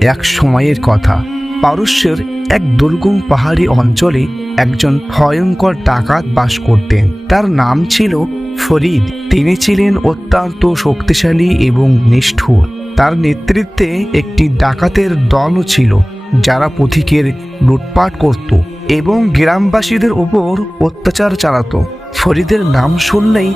এক সময়ের কথা। পারস্যের এক দুর্গম পাহাড়ি অঞ্চলে একজন ভয়ঙ্কর ডাকাত বাস করতেন। তার নাম ছিল ফরিদ। তিনি ছিলেন অত্যন্ত শক্তিশালী এবং নিষ্ঠুর। তার নেতৃত্বে একটি ডাকাতের দলও ছিল, যারা পথিকের লুটপাট করত এবং গ্রামবাসীদের উপর অত্যাচার চালাতো। ফরিদের নাম শুনলেই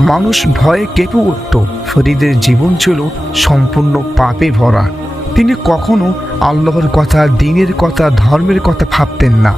মানুষ ভয়ে কেঁপে উঠত। ফরিদের জীবন ছিল সম্পূর্ণ পাপে ভরা। তিনি কখনো আল্লাহর কথা, দিনের কথা, ধর্মের কথা ভাবতেন না।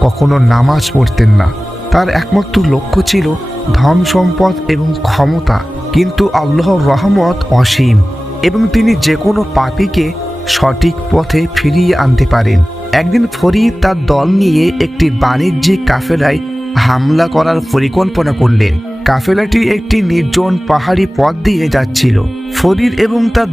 কখনো নামাজ পড়তেন না। তার একমাত্র লক্ষ্য ছিল ধন সম্পদ এবং ক্ষমতা। কিন্তু আল্লাহর রহমত অসীম এবং তিনি যে কোনো পাপীকে সঠিক পথে ফিরিয়ে আনতে পারেন। একদিন ফরিদ তার দল নিয়ে একটি বাণিজ্যিক কাফেলায় হামলা করার পরিকল্পনা করলেন। কাফেলাটি একটি নির্জন পাহাড়ি পথ দিয়ে যাচ্ছিল। ফরিদ এবং তার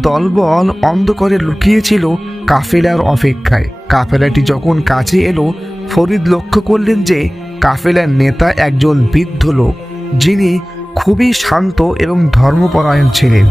দলবল অন্ধকারে লুকিয়েছিল কাফেলার অপেক্ষায়। কাফেলাটি যখন কাছে এলো ফরিদ লক্ষ্য করলেন যে কাফেলার নেতা একজন বৃদ্ধ লোক, যিনি খুবই শান্ত এবং ধর্মপরায়ণ ছিলেন।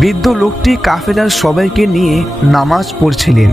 বৃদ্ধ লোকটি কাফেলার সবাইকে নিয়ে নামাজ পড়ছিলেন।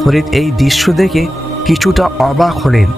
ফরিদ এই দৃশ্য দেখে কিছুটা অবাক হলেন।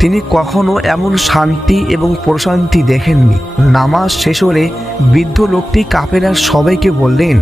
তিনি কখনো এমন শান্তি এবং প্রশান্তি দেখেননি। নামাজ শেষ হলে বৃদ্ধ লোকটি কাফেলার সবাইকে বললেন,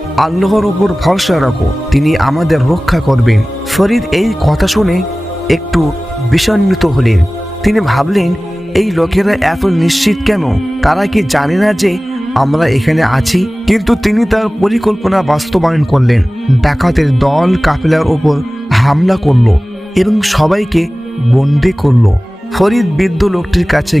আল্লাহর ওপর ভরসা রাখো, তিনি আমাদের রক্ষা করবেন। ফরিদ এই কথা শুনে একটু বিষণ্ণিত হলেন। তিনি ভাবলেন, এই লোকেরা এত নিশ্চিত কেন? তারা কি জানে না যে আমরা এখানে আছি? কিন্তু তিনি তার পরিকল্পনা বাস্তবায়ন করলেন। ডাকাতের দল কাফেলার ওপর হামলা করল এবং সবাইকে বন্দি করল। ফরিদ বৃদ্ধ লোকটির কাছে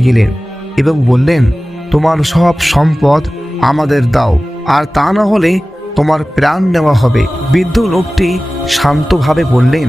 গেলেন এবং বললেন, তোমার সব সম্পদ আমাদের দাও, আর তা না হলে তোমার প্রাণ নেওয়া হবে। বৃদ্ধ লোকটি শান্তভাবে বললেন,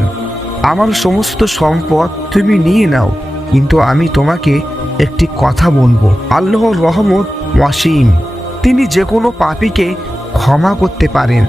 আমার সমস্ত সম্পদ তুমি নিয়ে নাও, কিন্তু আমি তোমাকে একটি কথা বলব। আল্লাহর রহমত ওয়াসিম। তিনি যে কোনো পাপীকে ক্ষমা করতে পারেন।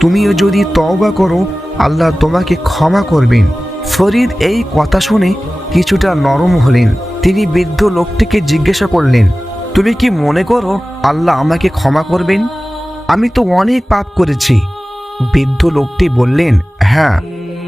তুমিও যদি তওবা করো, আল্লাহ তোমাকে ক্ষমা করবেন। ফরিদ এই কথা শুনে কিছুটা নরম হলেন। তিনি বৃদ্ধ লোকটিকে জিজ্ঞাসা করলেন, তুমি কি মনে করো আল্লাহ আমাকে ক্ষমা করবেন? আমি তো অনেক পাপ করেছি। বৃদ্ধ লোকটি বললেন হ্যাঁ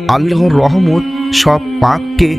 আল্লাহর রহমত সব পাপকে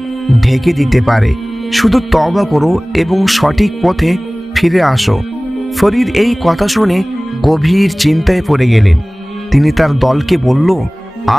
ঢেকে দিতে পারে। শুধু তবা করো এবং সঠিক পথে ফিরে আসো। ফরিদ এই কথা শুনে গভীর চিন্তায় পড়ে গেলেন। তিনি তার দলকে বলল,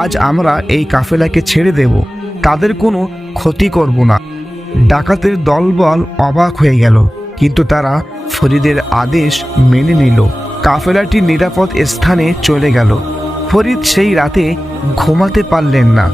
আজ আমরা এই কাফেলাকে ছেড়ে দেব। তাদের কোনো ক্ষতি করব না। ডাকাতের দলবল অবাক হয়ে গেল, কিন্তু তারা ফরিদের আদেশ মেনে নিল। কাফেলাটি নিরাপদ স্থানে চলে গেল। ফরিদ সেই রাতে ঘুমাতে পারলেন না।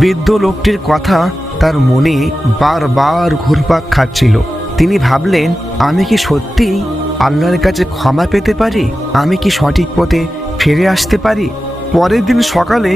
বৃদ্ধ লোকটির কথা তার মনে বারবার ঘুরপাক খাচ্ছিল। তিনি ভাবলেন, আমি কি সত্যিই আল্লাহর কাছে ক্ষমা পেতে পারি? আমি কি সঠিক পথে ফিরে আসতে পারি? পরের দিন সকালে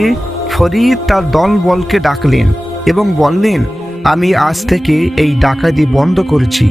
ফরিদ তার দল বলকে ডাকলেন। এবং বললেন, আমি আজ থেকে এই ডাকাতি বন্ধ করেছি।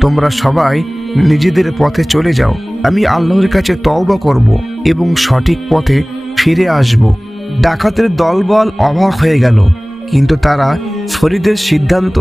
তোমরা সবাই নিজেদের পথে চলে যাও। আমি আল্লাহর কাছে তওবা করব এবং সঠিক পথে ফিরে আসব। ডাকাতের দলবল অবাক হয়ে গেল, কিন্তু তারা ফরিদের সিদ্ধান্ত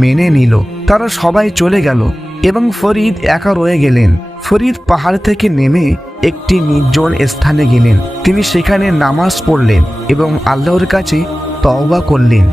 মেনে নিল। তারা সবাই চলে গেল এবং ফরিদ একা রয়ে গেলেন। ফরিদ পাহাড় থেকে নেমে একটি নির্জন স্থানে গেলেন। তিনি সেখানে নামাজ পড়লেন এবং আল্লাহর কাছে তওবা করলেন।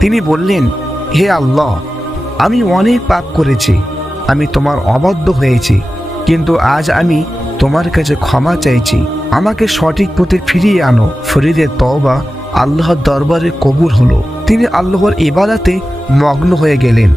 তিনি বললেন, হে আল্লাহ, আমি অনেক পাপ করেছি। আমি তোমার অবাধ্য হয়েছি। কিন্তু আজ আমি তোমার কাছে ক্ষমা চাইছি। আমাকে সঠিক পথে ফিরিয়ে আনো। ফরিদের তওবা আল্লাহর দরবারে কবুল হলো। তিনি আল্লাহর ইবাদাতে মগ্ন হয়ে গেলেন।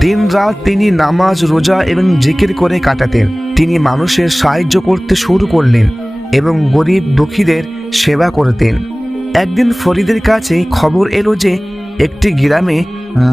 দিন রাত তিনি নামাজ, রোজা এবং জিকির করে কাটাতেন। তিনি মানুষের সাহায্য করতে শুরু করলেন এবং গরিব দুঃখীদের সেবা করতেন। একদিন ফরিদের কাছে খবর এলো যে একটি গ্রামে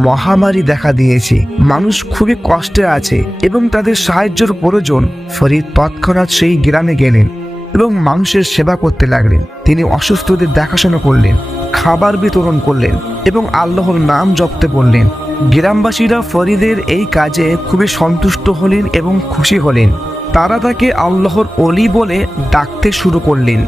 মহামারী দেখা দিয়েছে। মানুষ খুবই কষ্টে আছে এবং তাদের সাহায্যের প্রয়োজন। ফরিদ তৎক্ষণাৎ সেই গ্রামে গেলেন এবং মানুষের সেবা করতে লাগলেন। তিনি অসুস্থদের দেখাশোনা করলেন, খাবার বিতরণ করলেন এবং আল্লাহর নাম জপতে বললেন। গ্রামবাসীরা ফরিদের এই কাজে খুবই সন্তুষ্ট হলেন এবং খুশি হলেন। তারা তাকে আল্লাহর অলি বলে ডাকতে শুরু করলেন।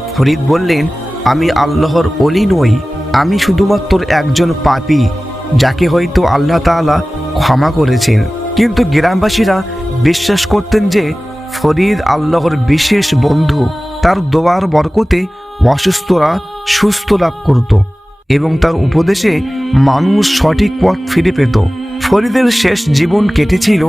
ফরিদ বললেন, আমি আল্লাহর অলি নই আমি শুধুমাত্র একজন পাপী, যাকে হয়তো আল্লাহ তাআলা ক্ষমা করেছেন। কিন্তু গ্রামবাসীরা বিশ্বাস করতেন যে ফরিদ আল্লাহর বিশেষ বন্ধু, তার দোয়ার বরকতে অসুস্থরা সুস্থ লাভ করত এবং তার উপদেশে মানুষ সঠিক পথ ফিরে পেত। ফরিদের শেষ জীবন কেটেছিল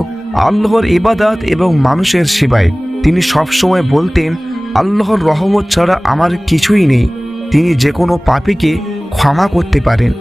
আল্লাহর ইবাদাত এবং মানুষের সেবায়। তিনি সবসময় বলতেন, আল্লাহর রহমত ছাড়া আমার কিছুই নেই। তিনি যে কোনো পাপীকে ক্ষমা করতে পারেন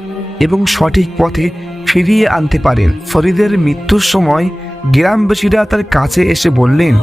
এবং সঠিক পথে ফিরিয়ে আনতে পারেন। ফরিদের মৃত্যুর সময় গ্রামবাসীরা তার কাছে এসে বললেন,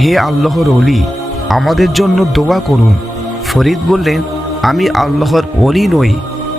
হে আল্লাহর অলি আমাদের জন্য দোয়া করুন। ফরিদ বললেন, আমি আল্লাহর অলি নই।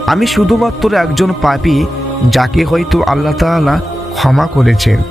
আমি শুধুমাত্র একজন পাপী যাকে হয়তো আল্লাহ তাআলা ক্ষমা করেছেন।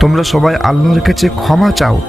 তোমরা সবাই আল্লাহর কাছে ক্ষমা চাও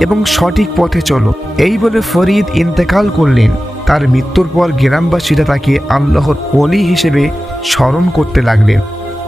এবং সঠিক পথে চলো। এই বলে ফরিদ ইন্তেকাল করলেন। তার মৃত্যুর পর গ্রামবাসীরা তাকে আল্লাহর অলি হিসেবে স্মরণ করতে লাগলেন।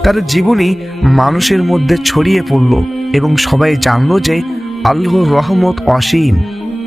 তার জীবনী মানুষের মধ্যে ছড়িয়ে পড়ল এবং সবাই জানল যে আল্লাহর রহমত অসীম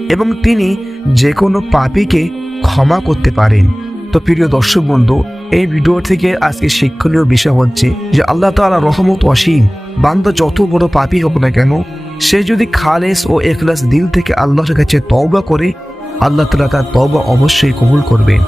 এবং তিনি যে কোনো পাপীকে ক্ষমা করতে পারেন। তো প্রিয় দর্শক বন্ধু, এই ভিডিও থেকে আজকে শিক্ষণীয় বিষয় হচ্ছে যে আল্লাহ তাআলা রহমত অসীম, বান্দা যত বড় পাপী হোক না কেন, সে যদি খালেস ও এখলাস দিল থেকে আল্লাহর কাছে তওবা করে আল্লাহ তালা তার তবা অবশ্যই কবুল করবেন।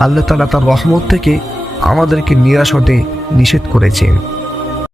আল্লাহ তালা তার রহমত থেকে আমাদেরকে নিরাশ হতে নিষেধ করেছেন।